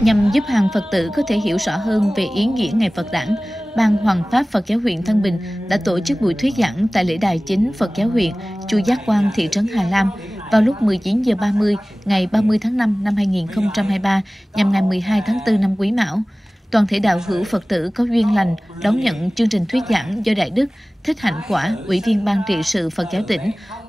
Nhằm giúp hàng Phật tử có thể hiểu rõ hơn về ý nghĩa Ngày Phật đản, Ban Hoàng Pháp Phật giáo huyện Thân Bình đã tổ chức buổi thuyết giảng tại lễ đài chính Phật giáo huyện Chùa Giác Quan, thị trấn Hà Lam vào lúc 19 giờ 30 ngày 30 tháng 5 năm 2023 nhằm ngày 12 tháng 4 năm Quý Mão. Toàn thể đạo hữu Phật tử có duyên lành đón nhận chương trình thuyết giảng do Đại Đức Thích Hạnh Quả, Ủy viên Ban trị sự Phật giáo tỉnh,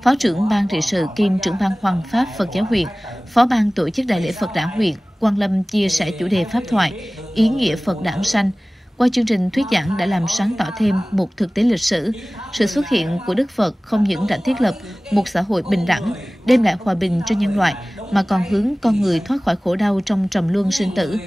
Phó trưởng Ban trị sự kiêm trưởng Ban Hoàng Pháp Phật giáo huyện, Phó Ban tổ chức Đại lễ Phật đản huyện, Quang Lâm chia sẻ chủ đề pháp thoại, ý nghĩa Phật đản sanh, qua chương trình thuyết giảng đã làm sáng tỏ thêm một thực tế lịch sử. Sự xuất hiện của Đức Phật không những đã thiết lập một xã hội bình đẳng, đem lại hòa bình cho nhân loại, mà còn hướng con người thoát khỏi khổ đau trong trầm luân sinh tử,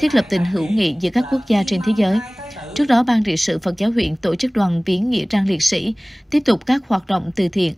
thiết lập tình hữu nghị giữa các quốc gia trên thế giới. Trước đó, Ban trị sự Phật giáo huyện tổ chức đoàn viếng nghĩa trang liệt sĩ, tiếp tục các hoạt động từ thiện,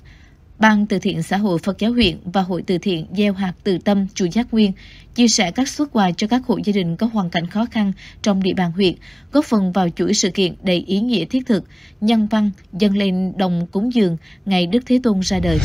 Ban từ thiện xã hội Phật giáo huyện và Hội từ thiện gieo hạt từ tâm chùa Giác Nguyên chia sẻ các suất quà cho các hộ gia đình có hoàn cảnh khó khăn trong địa bàn huyện, góp phần vào chuỗi sự kiện đầy ý nghĩa thiết thực, nhân văn, dâng lên đồng cúng dường ngày Đức Thế Tôn ra đời.